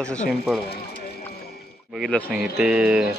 थोडंसं सिंपल बघितलंच नाही ते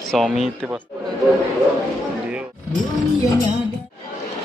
स्वामी ते बस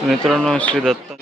मित्रांनो श्री दत्त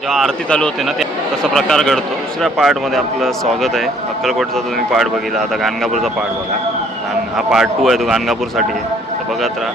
जेव्हा आरती चालू होते ना ते तसा प्रकार घडतो. दुसऱ्या पार्टमध्ये आपलं स्वागत आहे. अक्कलकोटचा तुम्ही पार्ट बघितला. आता गाणगापूरचा पार्ट बघा. गाण हा पार्ट टू आहे तो गाणगापूरसाठी आहे. तर बघत राहा.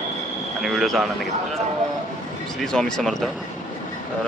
आणि व्हिडिओचा आनंद घेतला. श्री स्वामी समर्थ. तर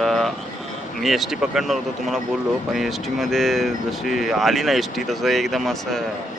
मी एस टी पकडणार होतो तुम्हाला बोललो पण एस टीमध्ये जशी आली ना एस टी तसं एकदम असं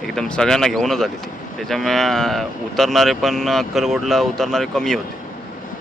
एकदम सगळ्यांना घेऊनच आली ती. त्याच्यामुळे उतरणारे पण अक्कलकोटला उतरणारे कमी होते.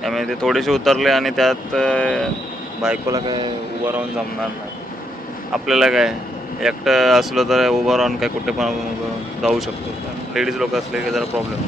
त्यामुळे ते थोडेसे उतरले आणि त्यात बायकोला काय उभं राहून जमणार नाही. आपल्याला काय एकटं असलं तर उभं राहून काय कुठे पण जाऊ शकतो. लेडीज लोक असले की जरा प्रॉब्लेम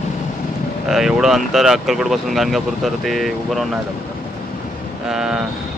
एवढं अंतर अक्कलकोटपासून गाणगापूर तर ते उभं राहून नाही जमणार.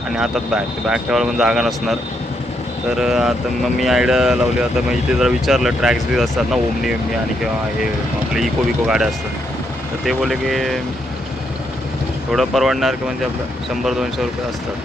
आणि हातात बॅग बॅग ठेवायला पण जागा नसणार. तर आता मग मी आयडिया लावली. आता मग इथे जरा विचारलं ट्रॅक्स बी असतात ना ओमनी ओमनी आणि किंवा हे आपले इको विको गाड्या असतात. तर ते बोलले की थोडं परवडणार की म्हणजे आपलं शंभर दोनशे रुपये असतात.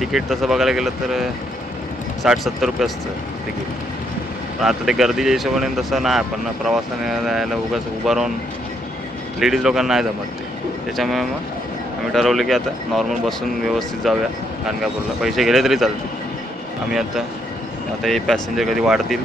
तिकीट तसं बघायला गेलं तर साठ सत्तर रुपये असतं तिकीट. पण आता ते गर्दीच्या हिशोबाने तसं नाही पण ना प्रवासाने जायला उगाच उभं राहून लेडीज लोकांना नाही जमत ते. त्याच्यामुळे मग आम्ही ठरवलं की आता नॉर्मल बसून व्यवस्थित जाऊया. गाणगापूरला पैसे गेले तरी चालतील. आम्ही आता आता हे पॅसेंजर कधी वाढतील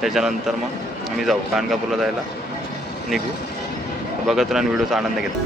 त्याच्यानंतर मग आम्ही जाऊ. गाणगापूरला जायला निघू. बघत राहून व्हिडिओचा आनंद घेतो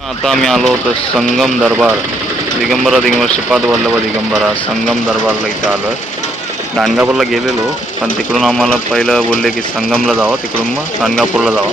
आता आम्ही आलो होतो संगम दरबार. दिगंबरा दिगंबर श्रीपाद वल्लभ दिगंबरा. संगम दरबारला इथं आलो गाणगापूरला गेलेलो पण तिकडून आम्हाला पहिलं बोलले की संगमला जावं. तिकडून मग गाणगापूरला जावं.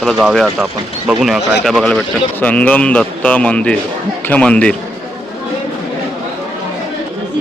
चला जाऊया आता आपण. बघून या काय काय बघायला भेटतं. संगम दत्ता मंदिर मुख्य मंदिर.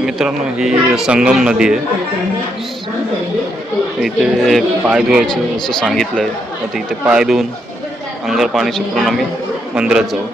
मित्रांनो ही संगम नदी आहे. इथे पाय धुवायचे असं सांगितलं आहे आता इथे पाय धुवून अंगावर पाणी शिपरून आम्ही मंदिरात जाऊ.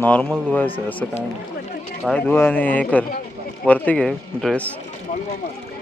नॉर्मल धुवायचं आहे, असं काय नाही. काय धुवा आणि हे कर. वरती घे ड्रेस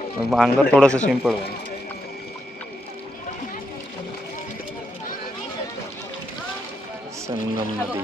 अंगात थोडंसं सिंपल संगम नदी.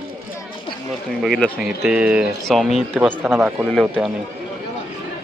बरं तुम्ही बघितलंच नाही. ते स्वामी इथे बसताना दाखवलेले होते आणि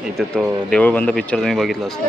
इथे तो देवळबंद पिक्चर तुम्ही बघितला असता.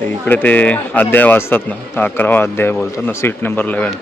ते इकडे ते अध्याय वाचतात ना अकरावा अध्याय बोलतात ना सीट नंबर इलेवन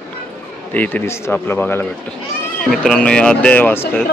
ते इथे दिसतं आपलं बघायला भेटतं. मित्रांनो हे अध्याय वाचतात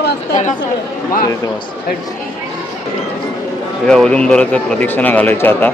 या औदुंबराचं प्रदक्षिणा घालायची आता.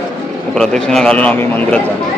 प्रदक्षिणा घालून आम्ही मंदिरात जाणार.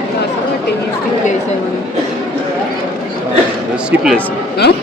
रिस्की प्लेस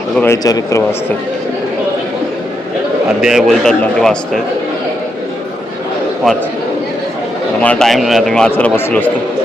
बघा चरित्र वाचतात अध्याय बोलतात ना ते वाचतात वाच. मला टाईम नाही आता मी वाचायला बसलो असतो.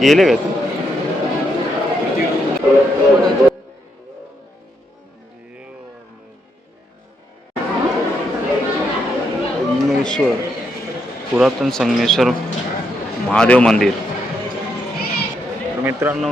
गेले का? ते? संगमेश्वर. पुरातन संगमेश्वर महादेव मंदिर. तर मित्रांनो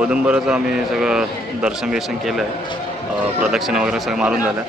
औदुंबराचं आम्ही सगळं दर्शन बिर्शन केलं आहे प्रदक्षिणा वगैरे सगळं मारून झालं.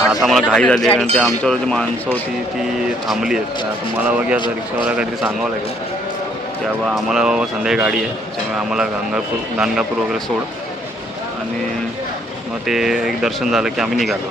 आता मला घाई झाली आहे कारण ते आमच्यावर जी माणसं होती ती थांबली आहेत. आता मला बघा आता रिक्षावाला काहीतरी सांगावं लागेल. की बाबा आम्हाला बाबा संध्याकाळी गाडी आहे त्यामुळे आम्हाला गंगापूर गाणगापूर वगैरे सोड. आणि मग ते एक दर्शन झालं की आम्ही निघालो.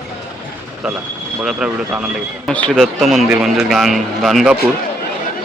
चला बघत राहा व्हिडिओचा आनंद घेतो. श्री दत्त मंदिर म्हणजे गाण गाणगापूर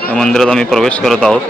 या मंदिरात आम्ही प्रवेश करत आहोत.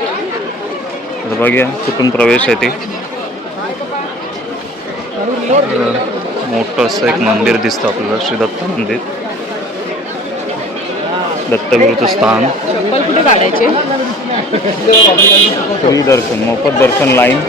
तर बघूया कुठून प्रवेश आहे ते. मोठं असं एक मंदिर दिसतं आपल्याला श्री दत्त मंदिर. दत्तगुरूचं स्थान. फ्री दर्शन मोफत दर्शन लाईन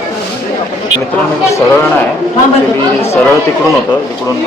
मित्रांनो हे सरळ नाही. सरळ तिकडून होतं. तिकडून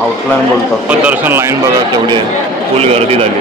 आउटलाईन बोलतात. दर्शन लाईन बघा केवढी आहे. फुल गर्दी झाली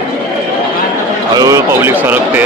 हळूहळू पब्लिक सरकते.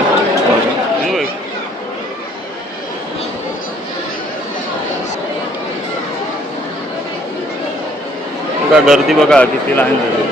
का गर्दी बघा किती लाईन झाली.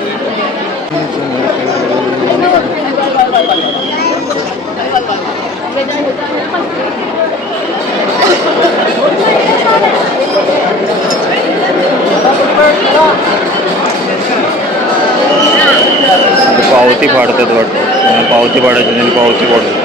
पावती फाडतात वाटतं. पावती फाडायची नाही पावती फाडतात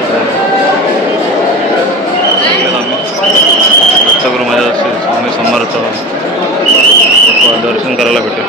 दत्तगुरुमध्ये श्री स्वामी समर्थ. दर्शन करायला भेटेल.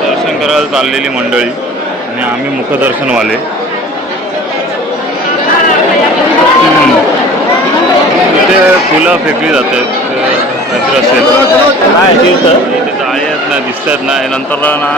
दर्शन करायला चाललेली मंडळी आणि आम्ही मुखदर्शनवाले. इथे फुलं फेकली जातात काहीतरी असेल. काय इथे जाळी आहेत ना दिसतात ना. नंतर ना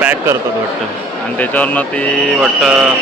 पॅक करतात वाटतं. आणि त्याच्यावरनं ती वाटतं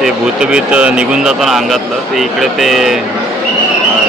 ते भूतभीत निघून जाताना अंगातलं. ते इकडे ते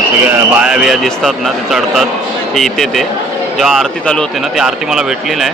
सगळ्या बाया बिया दिसतात ना ते चढतात. ते इथे ते. जेव्हा आरती चालू होते ना ती आरती मला भेटली नाही.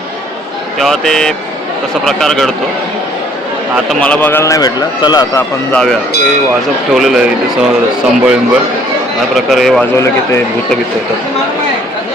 तेव्हा ते तसा प्रकार घडतो. आता मला बघायला नाही भेटलं. चला आता आपण जाऊया. हे वाजव ठेवलेलं आहे इथे स संबळ विंबळ हा प्रकार हे वाजवलं की ते भूतभीत होतात.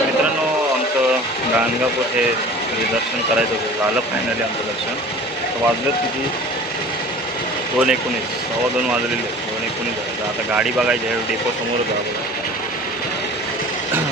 मित्रांनो आमचं गाणगापूर हे हे दर्शन करायचं होतं. झालं फायनली आमचं दर्शन. वाजलेत वाजलं किती? दोन एकोणीस. सव्वा दोन वाजलेले आहेत. दोन एकोणीस झाले. तर आता गाडी बघायची आहे. डेपो समोर जावं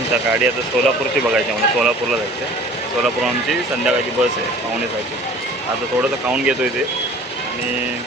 त्या गाडी आता सोलापूरची बघायची आहे, म्हणजे सोलापूरला जायचं आहे. सोलापूर आमची संध्याकाळची बस आहे. पावणे आता थोडंसं खाऊन घेतो इथे आणि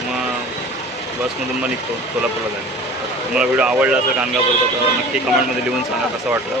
मग बसमधून मग निघतो सोलापूरला जायचं तुम्हाला व्हिडिओ आवडला असेल गाणगापूरचा तर नक्की कमेंटमध्ये लिहून सांगा कसं वाटलं.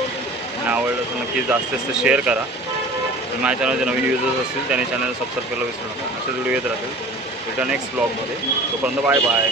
आणि आवडलं तर नक्की जास्तीत जास्त शेअर करा. आणि माझ्या चॅनलचे नवीन युजर्स असतील त्यांनी चॅनल सबस्क्राईब करायला विसरू नका. असे व्हिडिओ येत राहतील. रिटर्न नेक्स्ट ब्लॉगमध्ये तोपर्यंत बाय बाय